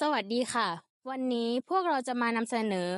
สวัสดีค่ะ วันนี้พวกเราจะมานำเสนอ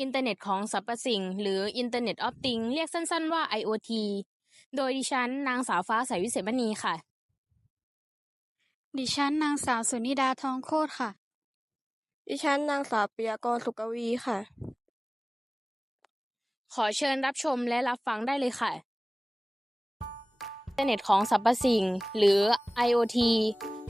อินเทอร์เน็ตของสรรพสิ่ง หรือ Internet of Things เรียกสั้นๆว่า IoT โดยดิฉันนางสาวฟ้าใสวิเศษมณีค่ะ ดิฉันนางสาวสุนิดาทองโคตรค่ะ ดิฉันนางสาวปิยากรสุกวีค่ะ ขอเชิญรับชมและรับฟังได้เลยค่ะ อินเทอร์เน็ตของสรรพสิ่ง หรือ IoT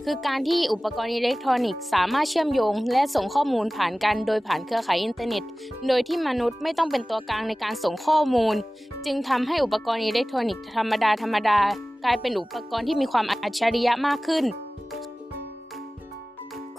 คือการที่อุปกรณ์อิเล็กทรอนิกส์สามารถเชื่อมโยง และส่งข้อมูลผ่านกันโดยผ่านเครือข่ายอินเทอร์เน็ต โดยที่มนุษย์ไม่ต้องเป็นตัวกลางในการส่งข้อมูล จึงทำให้อุปกรณ์อิเล็กทรอนิกส์ธรรมดาธรรมดากลายเป็นอุปกรณ์ที่มีความอัจฉริยะมากขึ้น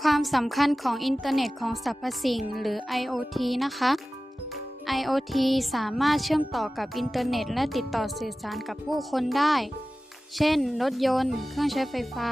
ความสำคัญของอินเทอร์เน็ตของสรรพสิ่งหรือ IoT นะคะ IoT สามารถเชื่อมต่อกับอินเทอร์เน็ต และติดต่อสื่อสารกับผู้คนได้ เช่น รถยนต์ เครื่องใช้ไฟฟ้า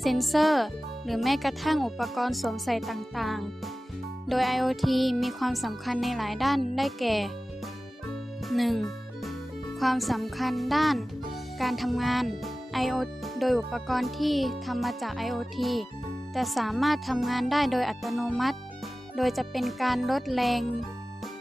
เซ็นเซอร์ หรือแม้กระทั่งอุปกรณ์สวมใส่ต่างๆ โดย IoT มีความสำคัญในหลายด้านได้แก่ 1. ความสำคัญด้าน การทำงาน IO โดยอุปกรณ์ที่ทำมาจาก IoT จะสามารถทำงานได้โดยอัตโนมัติ โดยจะเป็นการลดแรง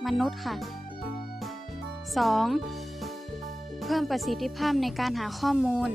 มนุษย์ค่ะ 2. เพิ่มประสิทธิภาพในการหาข้อมูล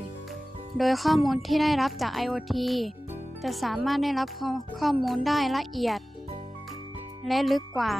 โดยข้อมูลที่ได้รับจาก IoT จะสามารถได้รับข้อมูลได้ละเอียด และลึกกว่า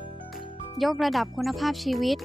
3. ยกระดับคุณภาพชีวิต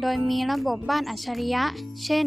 โดยมีระบบบ้านอัจฉริยะ เช่น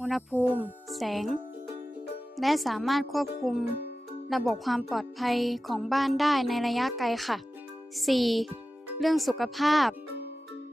อุณหภูมิ แสง และสามารถควบคุมระบบความปลอดภัยของบ้านได้ในระยะไกลค่ะ 4. เรื่องสุขภาพ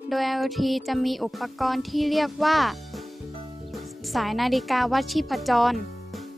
โดย IoT จะมีอุปกรณ์ที่เรียกว่า สายนาฬิกาวัดชีพจร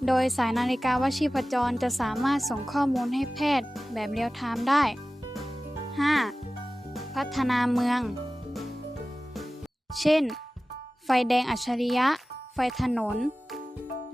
โดยสายนาฬิกาวัดชีพจรจะสามารถส่งข้อมูลให้แพทย์แบบเรียลไทม์ได้ 5. พัฒนาเมือง เช่น ไฟแดงอัจฉริยะ ไฟถนน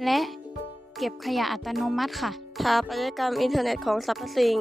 และเก็บขยะอัตโนมัติค่ะสถาปัตยกรรมอินเทอร์เน็ตของสรรพสิ่ง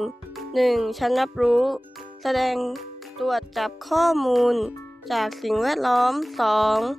1. ชั้นรับรู้ แสดง ตรวจจับข้อมูล จากสิ่งแวดล้อม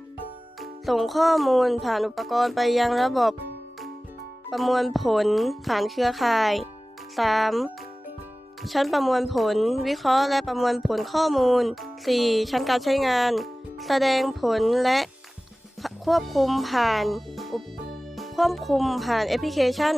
2. ส่งข้อมูลผ่านอุปกรณ์ไปยังระบบ ประมวลผลผ่านเครือข่าย 3. ชั้นประมวลผล วิเคราะห์และประมวลผลข้อมูล 4. ชั้นการใช้งาน แสดงผลและควบคุมผ่านควบคุมผ่านแอปพลิเคชัน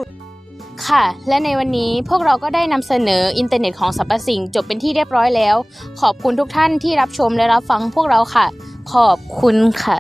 ค่ะ และในวันนี้พวกเราก็ได้นำเสนออินเทอร์เน็ตของสรรพสิ่งจบเป็นที่เรียบร้อยแล้ว ขอบคุณทุกท่านที่รับชมและรับฟังพวกเราค่ะ ขอบคุณค่ะ